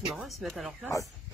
c'est marrant, ils se mettent à leur place. Ah.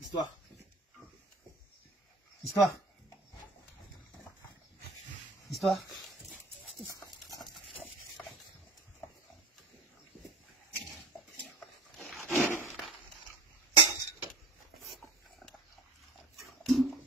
Histoire. Histoire. Histoire.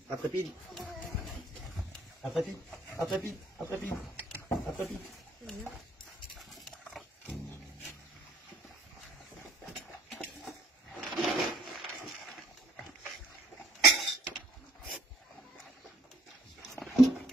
Intrépide. Intrépide. Intrépide. Intrépide.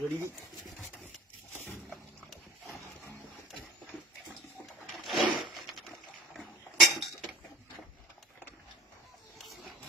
Joli.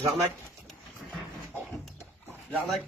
L'arnaque. L'arnaque.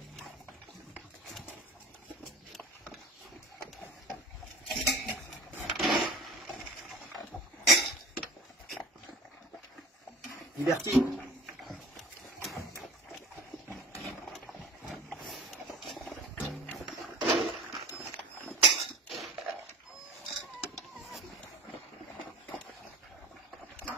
Liberté.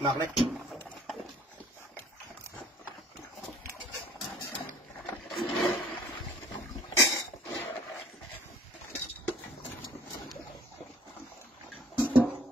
Marley.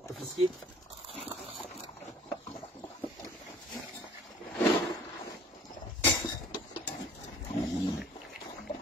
Officier.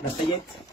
Lafayette.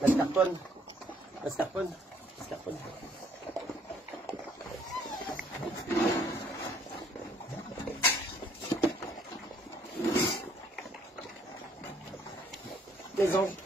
Mascarpone. Mascarpone. Mascarpone. Les anges.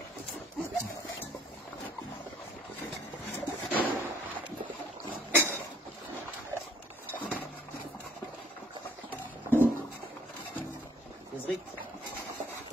Ezric.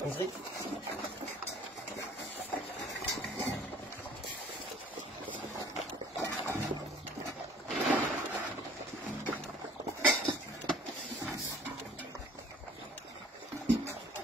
Ezric.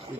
La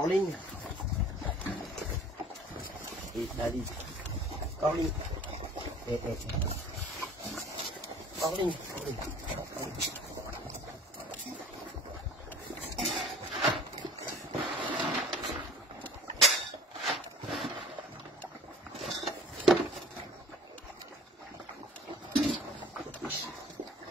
Calling. Hey, eh, daddy. Calling. Hey, eh, eh. hey. Calling. Calling.